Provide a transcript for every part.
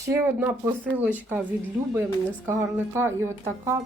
Ще одна посилочка від Люби з Кагарлика. І от така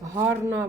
гарна,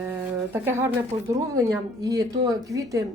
е, таке гарне поздоровлення. І то квіти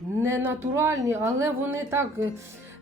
не натуральні, але вони так е,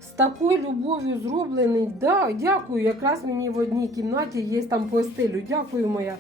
з такою любов'ю зроблені. Да, дякую. Якраз мені в одній кімнаті є там по стилю. Дякую, моя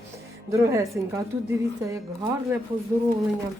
дорогесенька. А тут дивіться, як гарне поздоровлення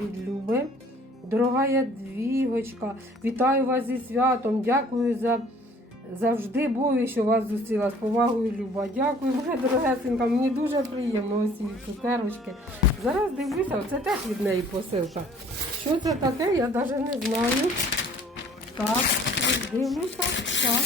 від Люби. Дорога Ядвігочка, вітаю вас зі святом. Дякую за завжди Богу, що вас зустріла з повагою, Люба. Дякую, моя дорогесенька. Мені дуже приємно ось ці цукерочки. Зараз дивлюся, оце теж від неї посилка. Що це таке, я навіть не знаю. Так, дивлюся. Так,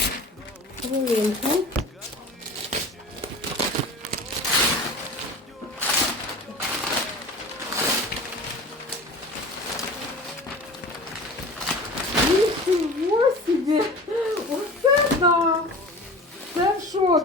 хвилинку.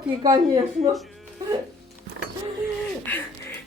Шокі, звісно.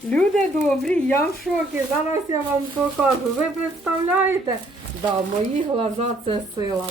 Люди добрі, я в шокі. Зараз я вам покажу. Ви представляєте? Да, мої глаза це сила.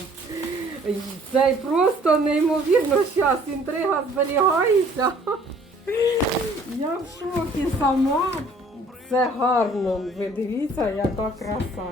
Це просто неймовірно зараз інтрига зберігається. Я в шокі сама. Це гарно. Ви дивіться, яка краса.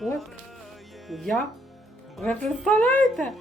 От я. Ви представляєте?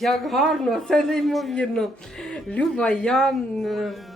Як гарно, це неймовірно. Люба, я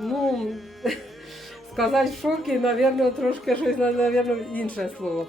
ну, сказати в шокі, напевно, трошки щось, мабуть, інше слово.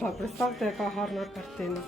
Так, представте, яка гарна картина.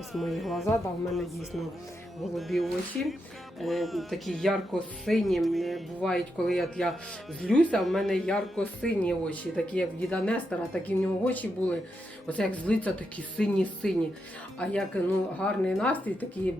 Ось мої глаза, да, в мене дійсно голубі очі. Е, такі ярко-сині. Е, Бувають, коли я, я злюся, в мене ярко-сині очі, такі як діда Нестора, такі в нього очі були. Оце як злиться, такі сині-сині. А як ну, гарний настрій, такі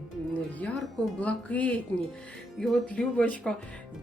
ярко-блакитні. І от Любочка,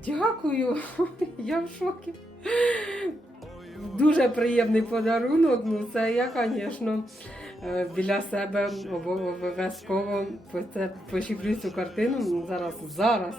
дякую, я в шокі. Дуже приємний подарунок. Ну, це я, звісно, біля себе обо- обов'язково пошіплю цю картину. Ну, Зараз, зараз.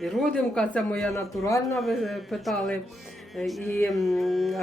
І родимка, це моя натуральна, ви е, питали. Е, І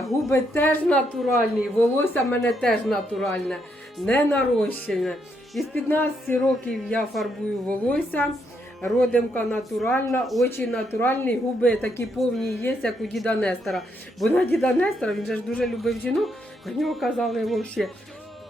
губи теж натуральні, і волосся в мене теж натуральне, не нарощене. Із 15 років я фарбую волосся. Родимка натуральна, очі натуральні, губи такі повні є, як у діда Нестора. Бо на діда Нестора він же ж дуже любив жінок, про нього казали взагалі.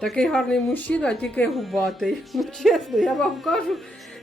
Такий гарний мужчина, тільки губатий. Ну чесно, я вам кажу,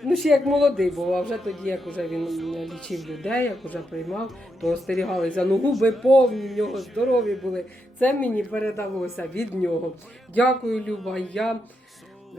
ну ще як молодий був, а вже тоді, як уже він лічив людей, як уже приймав, то остерігалися. Ну губи повні в нього, здорові були. Це мені передалося від нього. Дякую, Люба. Я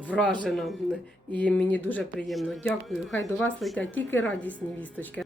вражена і мені дуже приємно. Дякую. Хай до вас летять тільки радісні вісточки.